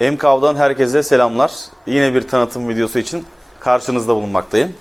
MKAV'dan herkese selamlar. Yine bir tanıtım videosu için karşınızda bulunmaktayım.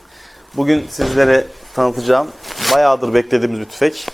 Bugün sizlere tanıtacağım bayağıdır beklediğimiz bir tüfek.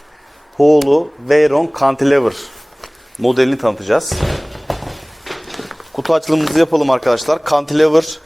Hoğlu Veyron Cantilever modelini tanıtacağız. Kutu açılımımızı yapalım arkadaşlar. Cantilever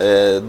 e,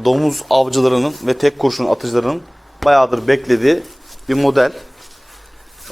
domuz avcılarının ve tek kurşun atıcılarının bayağıdır beklediği bir model.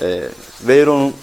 E, Veyron'un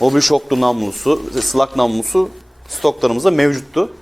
mobil şoklu namlusu, slak namlusu stoklarımızda mevcuttu.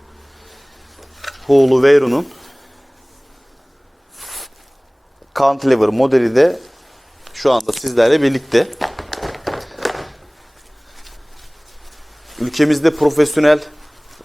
Hoğlu Veyron'un Cantilever modeli de şu anda sizlerle birlikte. Ülkemizde profesyonel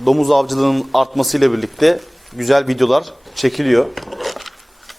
domuz avcılığının artmasıyla birlikte güzel videolar çekiliyor.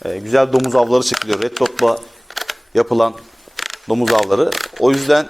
Ee, güzel domuz avları çekiliyor. Red Dot'la yapılan domuz avları. O yüzden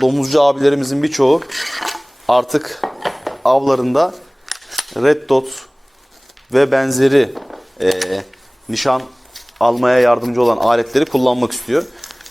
domuzcu abilerimizin birçoğu artık avlarında Red Dot ve benzeri eee, nişan almaya yardımcı olan aletleri kullanmak istiyor.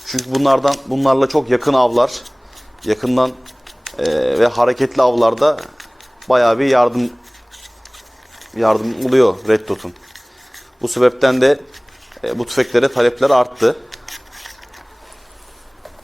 Çünkü bunlardan bunlarla çok yakın avlar, yakından eee, ve hareketli avlarda bayağı bir yardım yardım oluyor Red Dot'un. Bu sebepten de e, bu tüfeklere talepler arttı.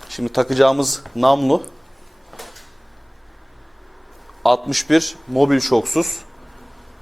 Şimdi takacağımız namlu 61 mobil şoksuz.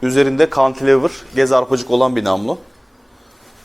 Üzerinde cantilever, gez arpacık olan bir namlu.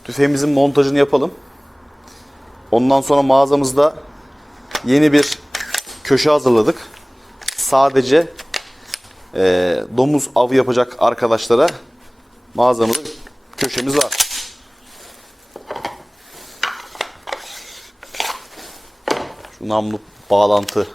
Tüfeğimizin montajını yapalım. Ondan sonra mağazamızda yeni bir köşe hazırladık. Sadece eee, domuz avı yapacak arkadaşlara mağazamızda köşemiz var. Şu namlu bağlantı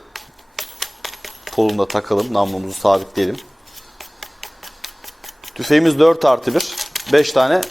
kolunda takalım. Namlumuzu sabitleyelim. Tüfeğimiz 4 artı 1. 5 tane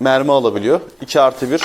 mermi alabiliyor. 2 artı 1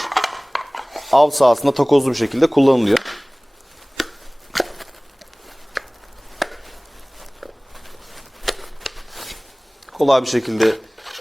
av sahasında takozlu bir şekilde kullanılıyor. Kolay bir şekilde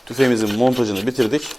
tüfeğimizin montajını bitirdik.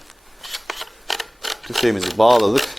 Tüfeğimizi bağladık.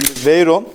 Şimdi Veyron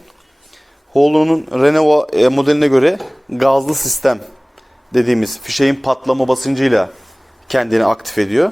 Hoğlu'nun Renault e, modeline göre gazlı sistem dediğimiz fişeğin patlama basıncıyla kendini aktif ediyor.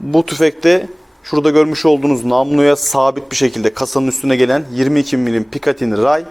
Bu tüfekte şurada görmüş olduğunuz namluya sabit bir şekilde kasanın üstüne gelen 22 milim Picatinny ray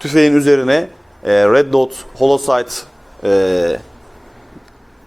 tüfeğin üzerine e, Red Dot Holosight e,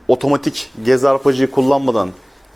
otomatik gez arpacıyı kullanmadan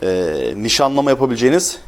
e, nişanlama yapabileceğiniz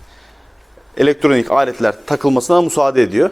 elektronik aletler takılmasına müsaade ediyor.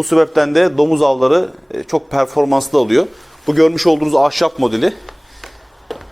Bu sebepten de domuz avları e, çok performanslı oluyor. Bu görmüş olduğunuz ahşap modeli.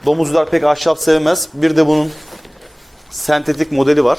Domuzcular pek ahşap sevmez. Bir de bunun sentetik modeli var.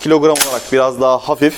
Kilogram olarak biraz daha hafif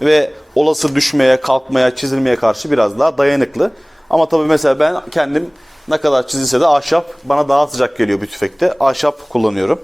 ve olası düşmeye, kalkmaya, çizilmeye karşı biraz daha dayanıklı. Ama tabii mesela ben kendim ne kadar çizilse de ahşap bana daha sıcak geliyor bir tüfekte. Ahşap kullanıyorum.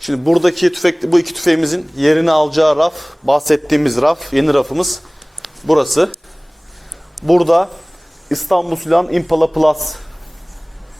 Şimdi buradaki tüfek, bu iki tüfeğimizin yerini alacağı raf, bahsettiğimiz raf, yeni rafımız burası. Burada İstanbul Silah'ın Impala Plus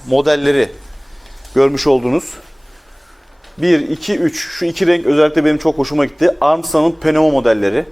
modelleri görmüş olduğunuz 1, 2, 3 şu iki renk özellikle benim çok hoşuma gitti. Armstrong'un Pneumo modelleri.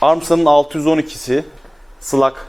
Armstrong'un 612'si Slak.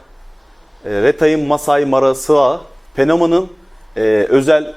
E, Retay'ın Masai Mara Sıva. Pneumo'nun e, özel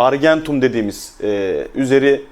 Argentum dediğimiz e, üzeri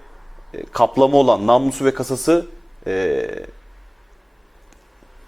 e, kaplama olan namlusu ve kasası e,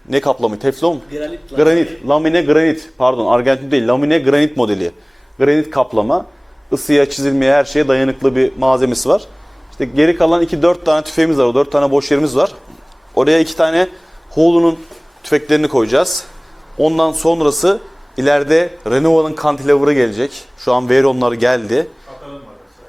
ne kaplamı? Teflon? Granit. Granit. Lamine granit. Pardon Argentum değil. Lamine granit modeli. Granit kaplama. ısıya, çizilmeye, her şeye dayanıklı bir malzemesi var. İşte geri kalan 2-4 tane tüfeğimiz var. O 4 tane boş yerimiz var. Oraya 2 tane Holu'nun tüfeklerini koyacağız. Ondan sonrası ileride Renault'un cantilever'ı gelecek. Şu an Veyron'ları geldi.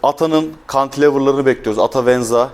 Ata'nın cantilever'larını bekliyoruz. Ata Venza,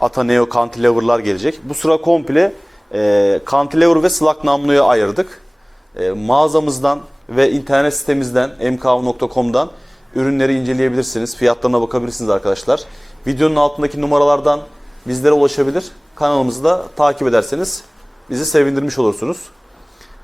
Ata Neo cantilever'lar gelecek. Bu sıra komple e, cantilever ve slug namluya ayırdık. E, mağazamızdan ve internet sitemizden mkav.com'dan ürünleri inceleyebilirsiniz. Fiyatlarına bakabilirsiniz arkadaşlar. Videonun altındaki numaralardan bizlere ulaşabilir. Kanalımızı da takip ederseniz bizi sevindirmiş olursunuz.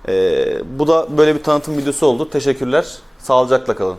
E, bu da böyle bir tanıtım videosu oldu. Teşekkürler. Sağlıcakla kalın.